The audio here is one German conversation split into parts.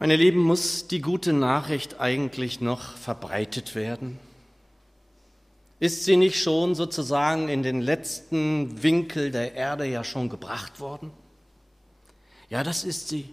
Meine Lieben, muss die gute Nachricht eigentlich noch verbreitet werden? Ist sie nicht schon sozusagen in den letzten Winkel der Erde ja schon gebracht worden? Ja, das ist sie.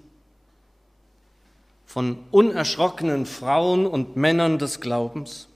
Von unerschrockenen Frauen und Männern des Glaubens.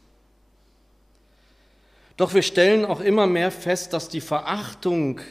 Doch wir stellen auch immer mehr fest, dass die Verachtung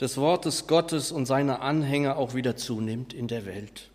des Wortes Gottes und seiner Anhänger auch wieder zunimmt in der Welt.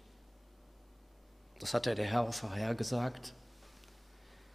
Das hat ja der Herr vorhergesagt.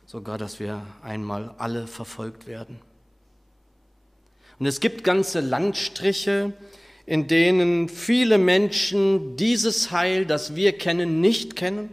Sogar, dass wir einmal alle verfolgt werden. Und es gibt ganze Landstriche, in denen viele Menschen dieses Heil, das wir kennen, nicht kennen.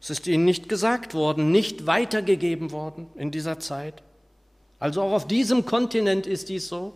Es ist ihnen nicht gesagt worden, nicht weitergegeben worden in dieser Zeit. Also auch auf diesem Kontinent ist dies so.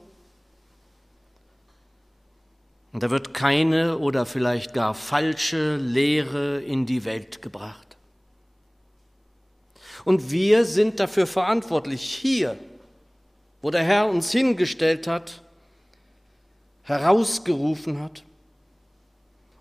Und da wird keine oder vielleicht gar falsche Lehre in die Welt gebracht. Und wir sind dafür verantwortlich, hier, wo der Herr uns hingestellt hat, herausgerufen hat.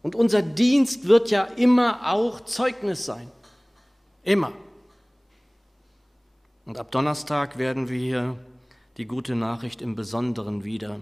Und unser Dienst wird ja immer auch Zeugnis sein. Immer. Und ab Donnerstag werden wir hier die gute Nachricht im Besonderen wieder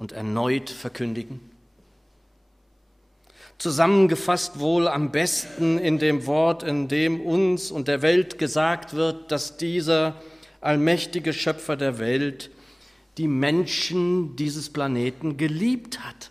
und erneut verkündigen? Zusammengefasst wohl am besten in dem Wort, in dem uns und der Welt gesagt wird, dass dieser allmächtige Schöpfer der Welt die Menschen dieses Planeten geliebt hat.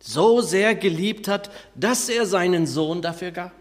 So sehr geliebt hat, dass er seinen Sohn dafür gab.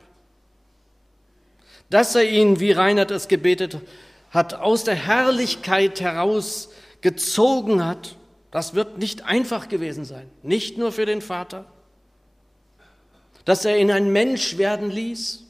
Dass er ihn, wie Reinhard es gebetet hat, aus der Herrlichkeit heraus gezogen hat das wird nicht einfach gewesen sein, nicht nur für den Vater, dass er ihn ein Mensch werden ließ,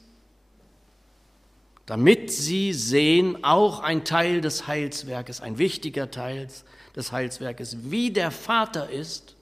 damit sie sehen, auch ein Teil des Heilswerkes, ein wichtiger Teil des Heilswerkes, wie der Vater ist.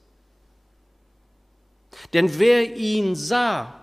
Denn wer ihn sah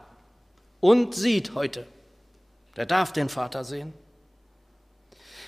und sieht heute, der darf den Vater sehen.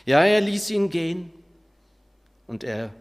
Ja, er ließ ihn gehen und er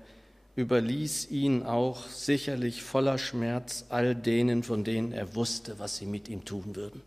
überließ ihn auch sicherlich voller Schmerz all denen, von denen er wusste, was sie mit ihm tun würden.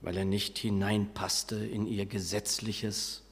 Weil er nicht hineinpasste in ihr gesetzliches,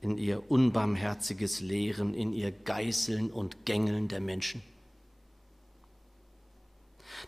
in ihr unbarmherziges Lehren, in ihr Geißeln und Gängeln der Menschen.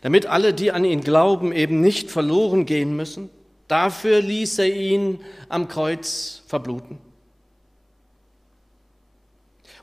Damit alle, die an ihn glauben, eben nicht verloren gehen müssen, dafür ließ er ihn am Kreuz verbluten.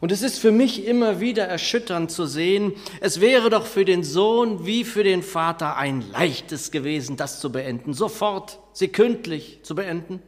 Und es ist für mich immer wieder erschütternd zu sehen, es wäre doch für den Sohn wie für den Vater ein leichtes gewesen, das zu beenden, sofort, sekündlich zu beenden.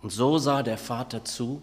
Und so sah der Vater zu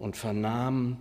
und vernahm,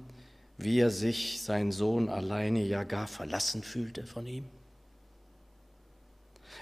wie er sich sein Sohn alleine ja gar verlassen fühlte von ihm.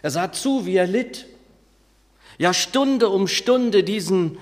Er sah zu, wie er litt, ja Stunde um Stunde diesen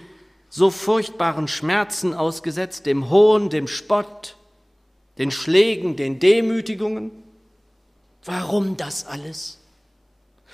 so furchtbaren Schmerzen ausgesetzt, dem Hohn, dem Spott, den Schlägen, den Demütigungen. Warum das alles?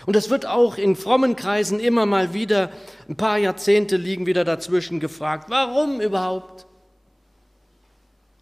Und es wird auch in frommen Kreisen immer mal wieder, ein paar Jahrzehnte liegen wieder dazwischen gefragt, warum überhaupt?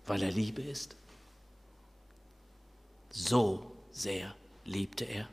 Weil er Liebe ist. So sehr liebte er.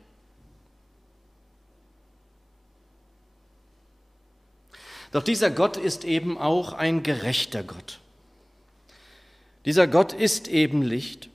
Doch dieser Gott ist eben auch ein gerechter Gott. Dieser Gott ist eben Licht.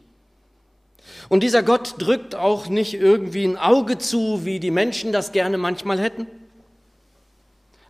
Und dieser Gott drückt auch nicht irgendwie ein Auge zu, wie die Menschen das gerne manchmal hätten.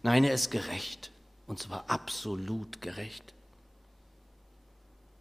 Nein, er ist gerecht, und zwar absolut gerecht.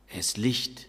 Er ist Licht.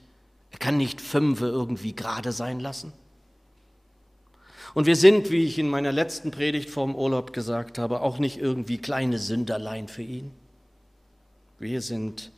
Er kann nicht Fünfe irgendwie gerade sein lassen. Und wir sind, wie ich in meiner letzten Predigt vorm Urlaub gesagt habe, auch nicht irgendwie kleine Sünderlein für ihn. Wir sind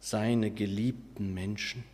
seine geliebten Menschen.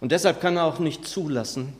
Und deshalb kann er auch nicht zulassen,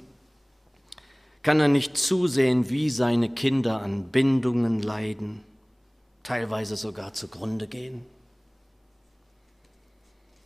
kann er nicht zusehen, wie seine Kinder an Bindungen leiden, teilweise sogar zugrunde gehen.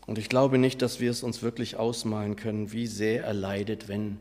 Und ich glaube nicht, dass wir es uns wirklich ausmalen können, wie sehr er leidet, wenn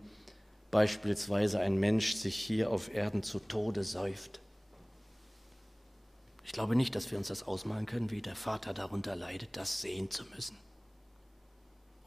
beispielsweise ein Mensch sich hier auf Erden zu Tode säuft. Ich glaube nicht, dass wir uns das ausmalen können, wie der Vater darunter leidet, das sehen zu müssen.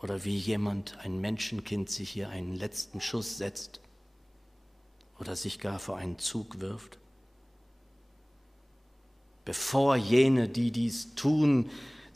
Oder wie jemand, ein Menschenkind, sich hier einen letzten Schuss setzt oder sich gar vor einen Zug wirft. Bevor jene, die dies tun,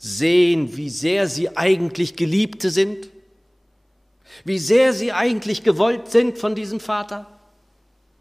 sehen, wie sehr sie eigentlich Geliebte sind, wie sehr sie eigentlich gewollt sind von diesem Vater.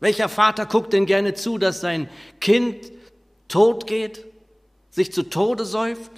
Welcher Vater guckt denn gerne zu, dass sein Kind tot geht, sich zu Tode säuft?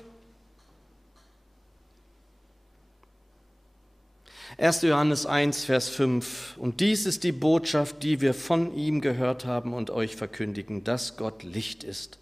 1. Johannes 1, Vers 5. Und dies ist die Botschaft, die wir von ihm gehört haben und euch verkündigen, dass Gott Licht ist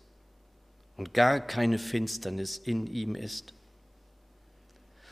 und gar keine Finsternis in ihm ist.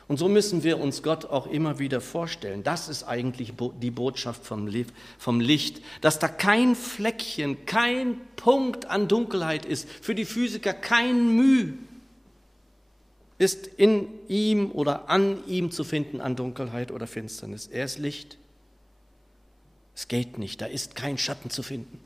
Und so müssen wir uns Gott auch immer wieder vorstellen. Das ist eigentlich die Botschaft vom Licht, dass da kein Fleckchen, kein Punkt an Dunkelheit ist, für die Physiker kein Mühe ist in ihm oder an ihm zu finden an Dunkelheit oder Finsternis. Er ist Licht. Es geht nicht, da ist kein Schatten zu finden.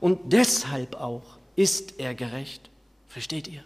Und deshalb auch ist er gerecht. Versteht ihr?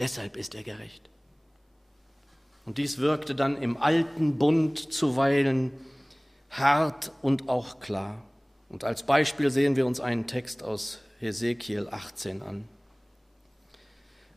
Deshalb ist er gerecht. Und dies wirkte dann im alten Bund zuweilen hart und auch klar. Und als Beispiel sehen wir uns einen Text aus Hesekiel 18 an.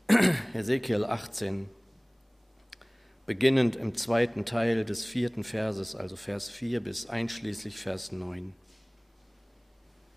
Hesekiel 18, beginnend im zweiten Teil des vierten Verses, also Vers 4 bis einschließlich Vers 9.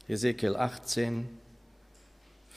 Hesekiel 18,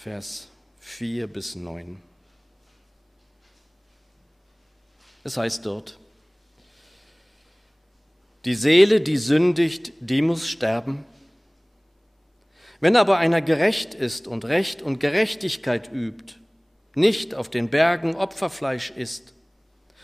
Vers 4 bis 9. Es heißt dort, die Seele, die sündigt, die muss sterben. Wenn aber einer gerecht ist und Recht und Gerechtigkeit übt, nicht auf den Bergen Opferfleisch isst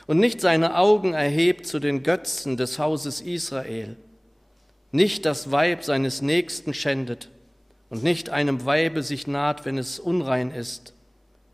und nicht seine Augen erhebt zu den Götzen des Hauses Israel, nicht das Weib seines Nächsten schändet und nicht einem Weibe sich naht, wenn es unrein ist,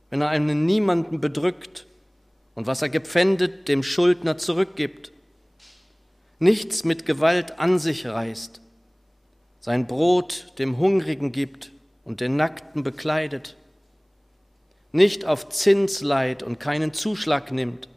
wenn er einen niemanden bedrückt und was er gepfändet dem Schuldner zurückgibt, nichts mit Gewalt an sich reißt, sein Brot dem Hungrigen gibt und den Nackten bekleidet, nicht auf Zins leiht und keinen Zuschlag nimmt,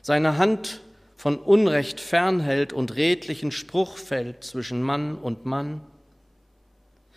seine Hand von Unrecht fernhält und redlichen Spruch fällt zwischen Mann und Mann,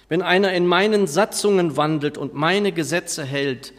wenn einer in meinen Satzungen wandelt und meine Gesetze hält,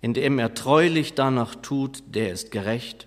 indem er treulich danach tut, der ist gerecht,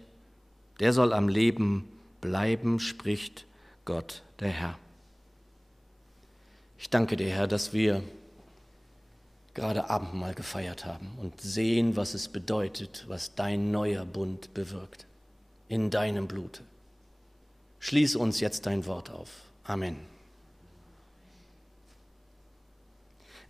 der soll am Leben bleiben, spricht Gott der Herr. Ich danke dir, Herr, dass wir gerade Abendmahl gefeiert haben und sehen, was es bedeutet, was dein neuer Bund bewirkt in deinem Blute. Schließe uns jetzt dein Wort auf. Amen.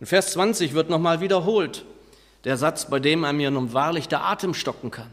In Vers 20 wird nochmal wiederholt der Satz, bei dem er mir nun wahrlich der Atem stocken kann.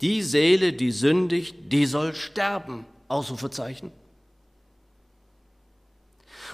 Die Seele, die sündigt, die soll sterben. Ausrufezeichen.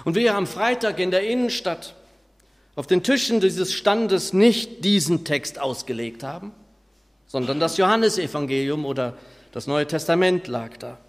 Und wir am Freitag in der Innenstadt auf den Tischen dieses Standes nicht diesen Text ausgelegt haben, sondern das Johannesevangelium oder das Neue Testament lag da.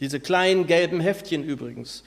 Diese kleinen gelben Heftchen übrigens,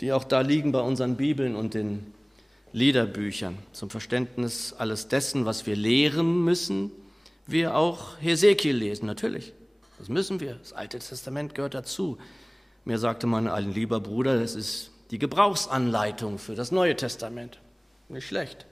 die auch da liegen bei unseren Bibeln und den Liederbüchern zum Verständnis alles dessen, was wir lehren müssen, wir auch Hesekiel lesen, natürlich. Das müssen wir. Das Alte Testament gehört dazu. Mir sagte mal ein lieber Bruder, das ist die Gebrauchsanleitung für das Neue Testament. Nicht schlecht.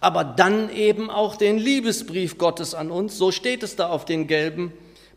Aber dann eben auch den Liebesbrief Gottes an uns. So steht es da auf den gelben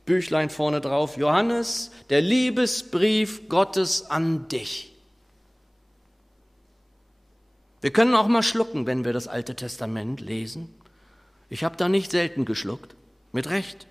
Büchlein vorne drauf. Johannes, der Liebesbrief Gottes an dich. Wir können auch mal schlucken, wenn wir das Alte Testament lesen. Ich habe da nicht selten geschluckt, mit Recht.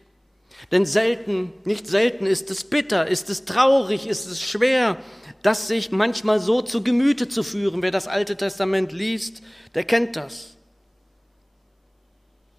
Denn selten, nicht selten ist es bitter, ist es traurig, ist es schwer, das sich manchmal so zu Gemüte zu führen. Wer das Alte Testament liest, der kennt das.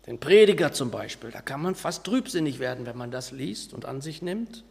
Den Prediger zum Beispiel, da kann man fast trübsinnig werden, wenn man das liest und an sich nimmt.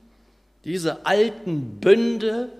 Diese alten Bünde,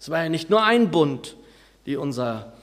es war ja nicht nur ein Bund, die unser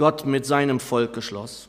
Gott mit seinem Volk geschloss.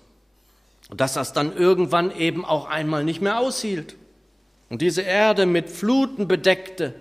Und dass das dann irgendwann eben auch einmal nicht mehr aushielt und diese Erde mit Fluten bedeckte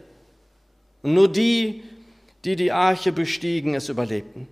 und nur die, die die Arche bestiegen, es überlebten.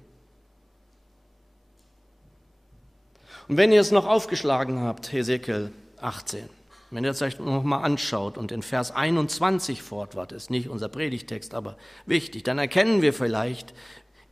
Und wenn ihr es noch aufgeschlagen habt, Hesekiel 18, wenn ihr es euch noch mal anschaut und in Vers 21 fortwart, ist nicht unser Predigtext, aber wichtig, dann erkennen wir vielleicht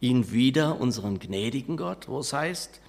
ihn wieder, unseren gnädigen Gott, wo es heißt,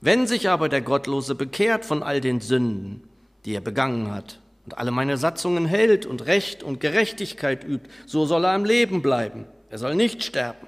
wenn sich aber der Gottlose bekehrt von all den Sünden, die er begangen hat, und alle meine Satzungen hält und Recht und Gerechtigkeit übt, so soll er am Leben bleiben. Er soll nicht sterben.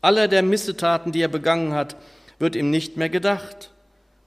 Aller der Missetaten, die er begangen hat, wird ihm nicht mehr gedacht.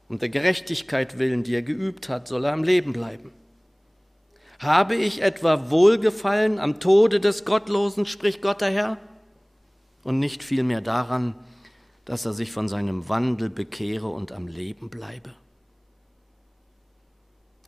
Um der Gerechtigkeit willen, die er geübt hat, soll er am Leben bleiben. Habe ich etwa Wohlgefallen am Tode des Gottlosen, spricht Gott der Herr, und nicht vielmehr daran, dass er sich von seinem Wandel bekehre und am Leben bleibe?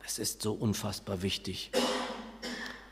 Es ist so unfassbar wichtig.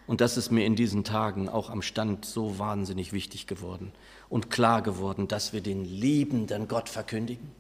Und das ist mir in diesen Tagen auch am Stand so wahnsinnig wichtig geworden und klar geworden, dass wir den liebenden Gott verkündigen.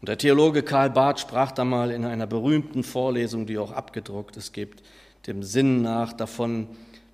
Und der Theologe Karl Barth sprach da mal in einer berühmten Vorlesung, die auch abgedruckt es gibt, dem Sinn nach davon,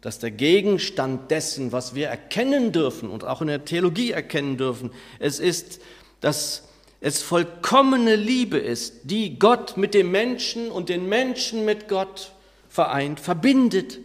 dass der Gegenstand dessen, was wir erkennen dürfen und auch in der Theologie erkennen dürfen, es ist, dass es vollkommene Liebe ist, die Gott mit dem Menschen und den Menschen mit Gott vereint, verbindet.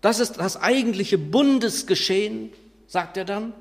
Das ist das eigentliche Bundesgeschehen, sagt er dann.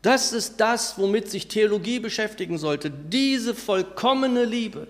Das ist das, womit sich Theologie beschäftigen sollte, diese vollkommene Liebe.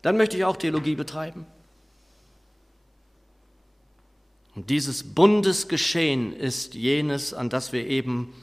Dann möchte ich auch Theologie betreiben. Und dieses Bundesgeschehen ist jenes, an das wir eben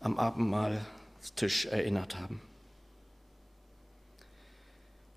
am Abendmahlstisch erinnert haben.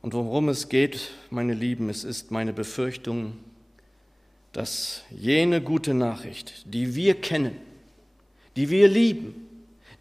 Und worum es geht, meine Lieben, es ist meine Befürchtung, dass jene gute Nachricht, die wir kennen, die wir lieben,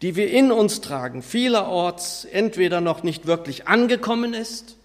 die wir in uns tragen, vielerorts entweder noch nicht wirklich angekommen ist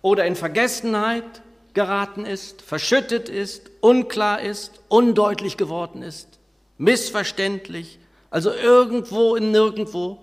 oder in Vergessenheit geraten ist, verschüttet ist, unklar ist, undeutlich geworden ist, missverständlich, also irgendwo in nirgendwo.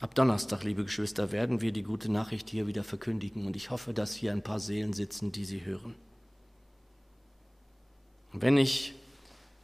Ab Donnerstag, liebe Geschwister, werden wir die gute Nachricht hier wieder verkündigen und ich hoffe, dass hier ein paar Seelen sitzen, die sie hören. Und wenn ich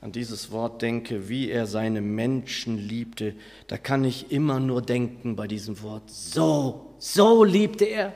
an dieses Wort denke, wie er seine Menschen liebte, da kann ich immer nur denken bei diesem Wort, so, so liebte er.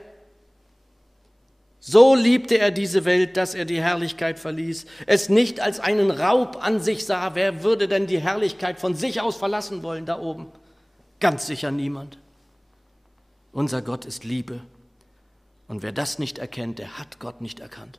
So liebte er diese Welt, dass er die Herrlichkeit verließ, es nicht als einen Raub an sich sah. Wer würde denn die Herrlichkeit von sich aus verlassen wollen da oben? Ganz sicher niemand. Unser Gott ist Liebe. Und wer das nicht erkennt, der hat Gott nicht erkannt.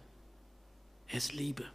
Er ist Liebe.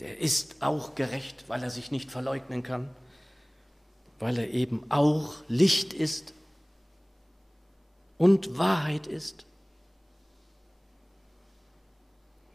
Er ist auch gerecht, weil er sich nicht verleugnen kann, weil er eben auch Licht ist und Wahrheit ist.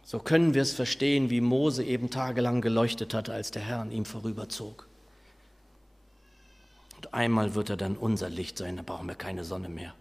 So können wir es verstehen, wie Mose eben tagelang geleuchtet hatte, als der Herr an ihm vorüberzog. Und einmal wird er dann unser Licht sein, da brauchen wir keine Sonne mehr.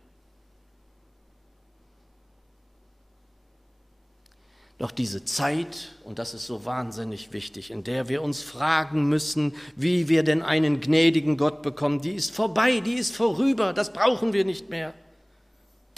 Doch diese Zeit, und das ist so wahnsinnig wichtig, in der wir uns fragen müssen, wie wir denn einen gnädigen Gott bekommen, die ist vorbei, die ist vorüber, das brauchen wir nicht mehr.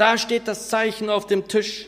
Da steht das Zeichen auf dem Tisch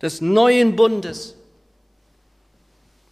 des neuen Bundes.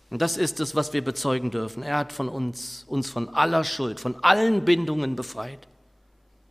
Und das ist es, was wir bezeugen dürfen. Er hat von uns, uns von aller Schuld, von allen Bindungen befreit.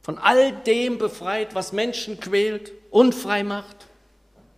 Von all dem befreit, was Menschen quält, unfrei macht.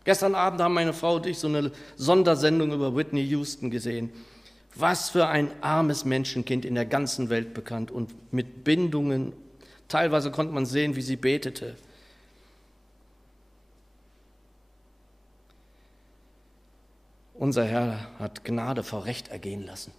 Gestern Abend haben meine Frau und ich so eine Sondersendung über Whitney Houston gesehen. Was für ein armes Menschenkind in der ganzen Welt bekannt und mit Bindungen. Teilweise konnte man sehen, wie sie betete. Unser Herr hat Gnade vor Recht ergehen lassen.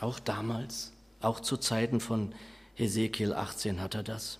Auch damals, auch zu Zeiten von Hesekiel 18 hat er das.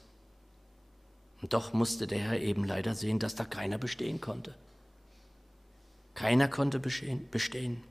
Und doch musste der Herr eben leider sehen, dass da keiner bestehen konnte. Keiner konnte bestehen.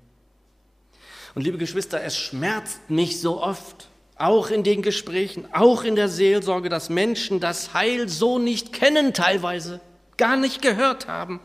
Und liebe Geschwister, es schmerzt mich so oft, auch in den Gesprächen, auch in der Seelsorge, dass Menschen das Heil so nicht kennen teilweise, gar nicht gehört haben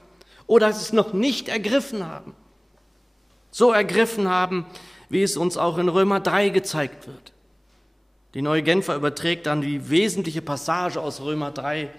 oder es noch nicht ergriffen haben. So ergriffen haben, wie es uns auch in Römer 3 gezeigt wird. Die neue Genfer überträgt dann die wesentliche Passage aus Römer 3,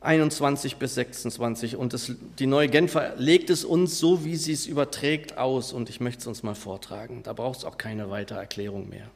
21 bis 26. Und das, die neue Genfer legt es uns so, wie sie es überträgt, aus. Und ich möchte es uns mal vortragen. Da braucht es auch keine weitere Erklärung mehr.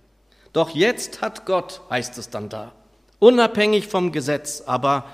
Doch jetzt hat Gott, heißt es dann da, unabhängig vom Gesetz, aber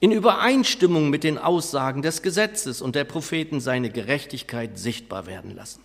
in Übereinstimmung mit den Aussagen des Gesetzes und der Propheten seine Gerechtigkeit sichtbar werden lassen.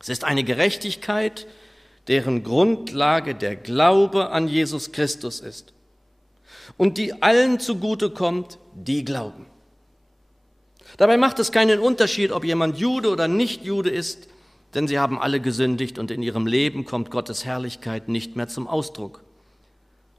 Es ist eine Gerechtigkeit, deren Grundlage der Glaube an Jesus Christus ist und die allen zugute kommt, die glauben. Dabei macht es keinen Unterschied, ob jemand Jude oder nicht Jude ist, denn sie haben alle gesündigt und in ihrem Leben kommt Gottes Herrlichkeit nicht mehr zum Ausdruck.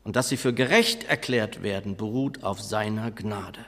Und dass sie für gerecht erklärt werden, beruht auf seiner Gnade.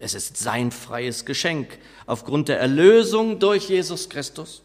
Es ist sein freies Geschenk aufgrund der Erlösung durch Jesus Christus.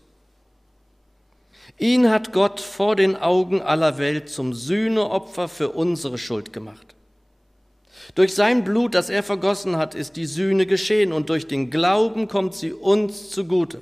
Ihn hat Gott vor den Augen aller Welt zum Sühneopfer für unsere Schuld gemacht. Durch sein Blut, das er vergossen hat, ist die Sühne geschehen und durch den Glauben kommt sie uns zugute.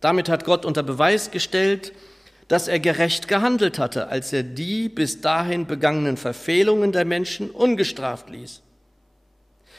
Damit hat Gott unter Beweis gestellt, dass er gerecht gehandelt hatte, als er die bis dahin begangenen Verfehlungen der Menschen ungestraft ließ.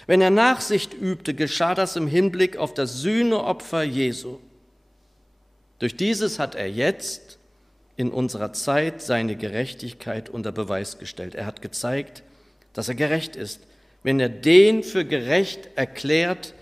Wenn er Nachsicht übte, geschah das im Hinblick auf das Sühneopfer Jesu. Durch dieses hat er jetzt in unserer Zeit seine Gerechtigkeit unter Beweis gestellt. Er hat gezeigt, dass er gerecht ist, wenn er den für gerecht erklärt,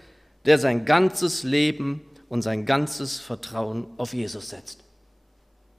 der sein ganzes Leben und sein ganzes Vertrauen auf Jesus setzt.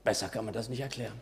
Besser kann man das nicht erklären.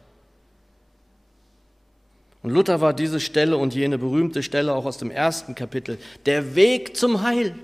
Und Luther war diese Stelle und jene berühmte Stelle auch aus dem ersten Kapitel, der Weg zum Heil.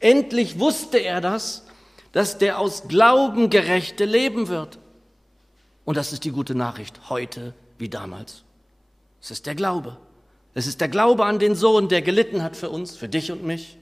Endlich wusste er das dass der aus Glauben gerechte leben wird. Und das ist die gute Nachricht, heute wie damals. Es ist der Glaube. Es ist der Glaube an den Sohn, der gelitten hat für uns, für dich und mich.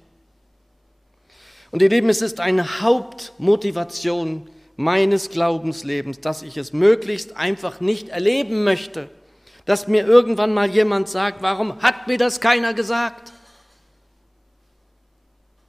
Und ihr Lieben, es ist eine Hauptmotivation meines Glaubenslebens, dass ich es möglichst einfach nicht erleben möchte, dass mir irgendwann mal jemand sagt, warum hat mir das keiner gesagt?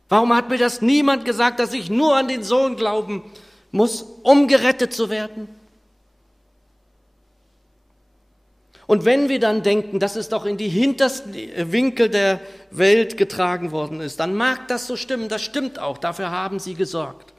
Warum hat mir das niemand gesagt, dass ich nur an den Sohn glauben muss, um gerettet zu werden? Und wenn wir dann denken, dass es doch in die hintersten Winkel der Welt getragen worden ist, dann mag das so stimmen, das stimmt auch, dafür haben sie gesorgt.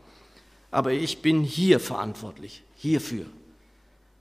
Aber ich bin hier verantwortlich, hierfür,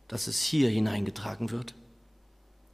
dass es hier hineingetragen wird,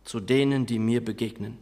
zu denen, die mir begegnen.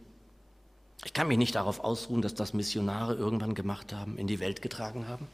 Ich kann mich nicht darauf ausruhen, dass das Missionare irgendwann gemacht haben, in die Welt getragen haben.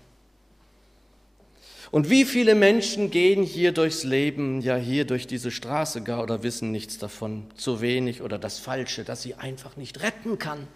Und wie viele Menschen gehen hier durchs Leben, ja hier durch diese Straße gar oder wissen nichts davon, zu wenig oder das Falsche, das sie einfach nicht retten kann.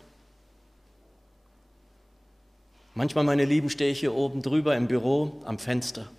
Manchmal, meine Lieben, stehe ich hier oben drüber im Büro am Fenster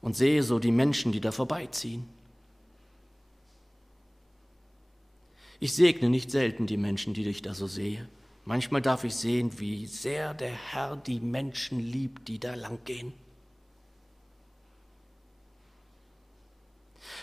und sehe so die Menschen, die da vorbeiziehen. Ich segne nicht selten die Menschen, die ich da so sehe. Manchmal darf ich sehen, wie sehr der Herr die Menschen liebt, die da lang gehen.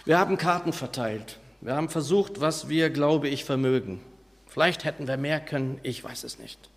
Wir haben Karten verteilt. Wir haben versucht, was wir, glaube ich, vermögen. Vielleicht hätten wir mehr können, ich weiß es nicht.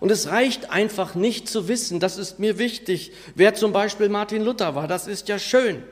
Und es reicht einfach nicht zu wissen, das ist mir wichtig, wer zum Beispiel Martin Luther war, das ist ja schön.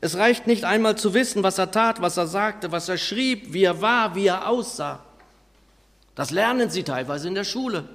Es reicht nicht einmal zu wissen, was er tat, was er sagte, was er schrieb, wie er war, wie er aussah. Das lernen Sie teilweise in der Schule.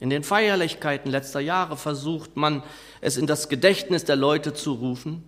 In den Feierlichkeiten letzter Jahre versucht man, es in das Gedächtnis der Leute zu rufen.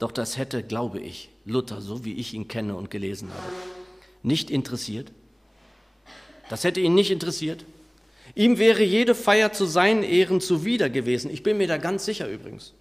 Doch das hätte, glaube ich, Luther, so wie ich ihn kenne und gelesen habe, nicht interessiert. Das hätte ihn nicht interessiert. Ihm wäre jede Feier zu seinen Ehren zuwider gewesen. Ich bin mir da ganz sicher übrigens.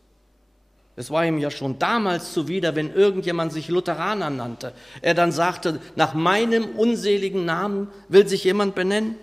Es war ihm ja schon damals zuwider, wenn irgendjemand sich Lutheraner nannte. Er dann sagte, nach meinem unseligen Namen will sich jemand benennen.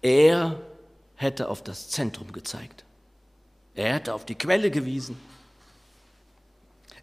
Er hätte auf das Zentrum gezeigt. Er hätte auf die Quelle gewiesen.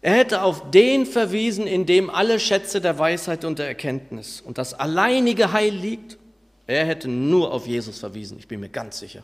Er hätte auf den verwiesen, in dem alle Schätze der Weisheit und der Erkenntnis und das alleinige Heil liegt. Er hätte nur auf Jesus verwiesen, ich bin mir ganz sicher.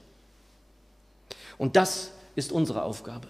Und das ist unsere Aufgabe,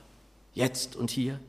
jetzt und hier.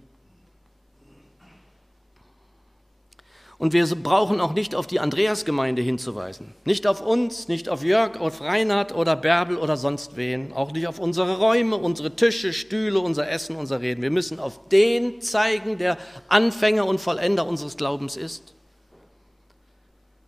Und wir brauchen auch nicht auf die Andreasgemeinde hinzuweisen. Nicht auf uns, nicht auf Jörg, auf Reinhard oder Bärbel oder sonst wen. Auch nicht auf unsere Räume, unsere Tische, Stühle, unser Essen, unser Reden. Wir müssen auf den zeigen, der Anfänger und Vollender unseres Glaubens ist.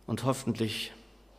Und hoffentlich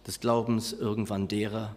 des Glaubens irgendwann derer,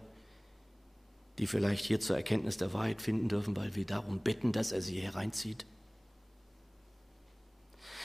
die vielleicht hier zur Erkenntnis der Wahrheit finden dürfen, weil wir darum bitten, dass er sie hereinzieht.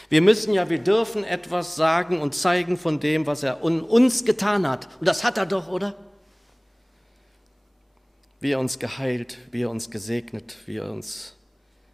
Wir müssen ja, wir dürfen etwas sagen und zeigen von dem, was er uns getan hat. Und das hat er doch, oder? Wie er uns geheilt, wie er uns gesegnet, wie er uns,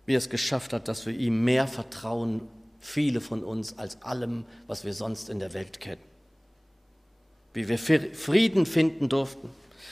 wie er es geschafft hat, dass wir ihm mehr vertrauen, viele von uns, als allem, was wir sonst in der Welt kennen. Wie wir Frieden finden durften,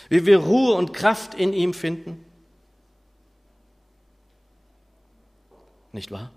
wie wir Ruhe und Kraft in ihm finden. Nicht wahr?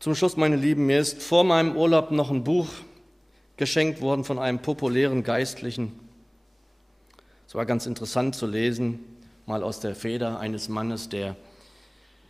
Zum Schluss, meine Lieben, mir ist vor meinem Urlaub noch ein Buch geschenkt worden von einem populären Geistlichen. Es war ganz interessant zu lesen, mal aus der Feder eines Mannes der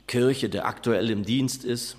Kirche, der aktuell im Dienst ist,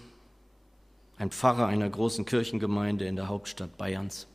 ein Pfarrer einer großen Kirchengemeinde in der Hauptstadt Bayerns.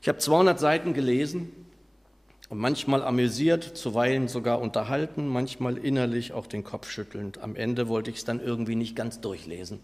Ich habe 200 Seiten gelesen und manchmal amüsiert, zuweilen sogar unterhalten, manchmal innerlich auch den Kopf schüttelnd. Am Ende wollte ich es dann irgendwie nicht ganz durchlesen.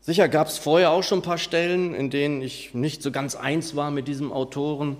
Sicher gab es vorher auch schon ein paar Stellen, in denen ich nicht so ganz eins war mit diesem Autoren,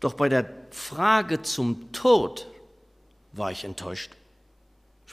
doch bei der Frage zum Tod war ich enttäuscht.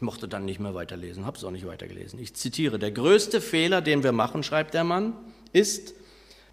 Ich mochte dann nicht mehr weiterlesen, habe es auch nicht weitergelesen. Ich zitiere, der größte Fehler, den wir machen, schreibt der Mann, ist,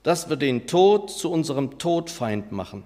dass wir den Tod zu unserem Todfeind machen.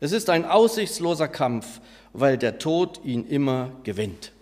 Es ist ein aussichtsloser Kampf, weil der Tod ihn immer gewinnt.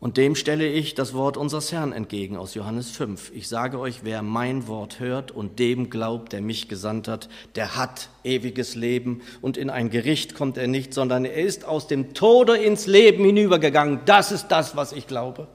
Und dem stelle ich das Wort unseres Herrn entgegen aus Johannes 5. Ich sage euch, wer mein Wort hört und dem glaubt, der mich gesandt hat, der hat ewiges Leben und in ein Gericht kommt er nicht, sondern er ist aus dem Tode ins Leben hinübergegangen. Das ist das, was ich glaube.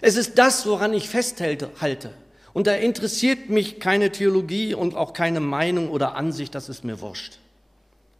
Es ist das, woran ich festhalte. Und da interessiert mich keine Theologie und auch keine Meinung oder Ansicht, das ist mir wurscht.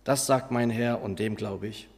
Das sagt mein Herr und dem glaube ich.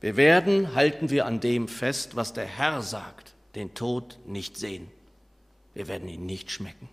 Wir werden, halten wir an dem fest, was der Herr sagt, den Tod nicht sehen. Wir werden ihn nicht schmecken.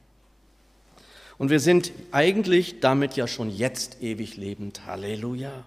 Und wir sind eigentlich damit ja schon jetzt ewig lebend. Halleluja.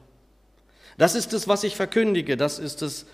Das ist es, was ich verkündige. Das ist es,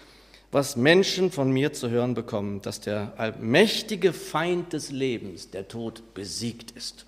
was Menschen von mir zu hören bekommen, dass der allmächtige Feind des Lebens, der Tod, besiegt ist.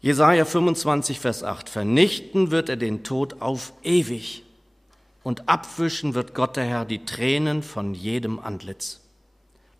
Jesaja 25, Vers 8. Vernichten wird er den Tod auf ewig und abwischen wird Gott der Herr die Tränen von jedem Antlitz.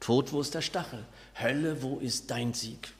Tod, wo ist der Stachel? Hölle, wo ist dein Sieg?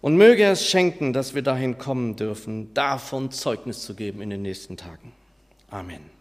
Und möge er es schenken, dass wir dahin kommen dürfen, davon Zeugnis zu geben in den nächsten Tagen. Amen.